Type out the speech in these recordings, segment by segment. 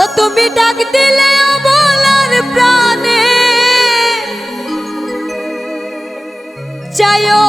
ও তুমি ডাক দিলে বলার প্রাণে। চায়ো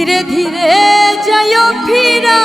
ধীরে ধীরে যায় ফিরা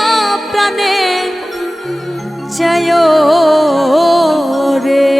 প্রাণে যায় রে।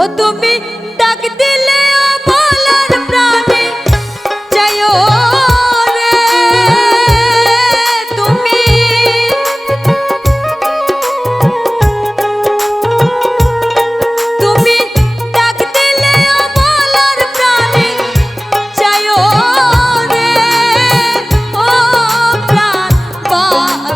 ও তুমি ডাক দিলে ও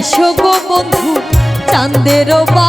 এসো গো বন্ধু চাঁদেরও বা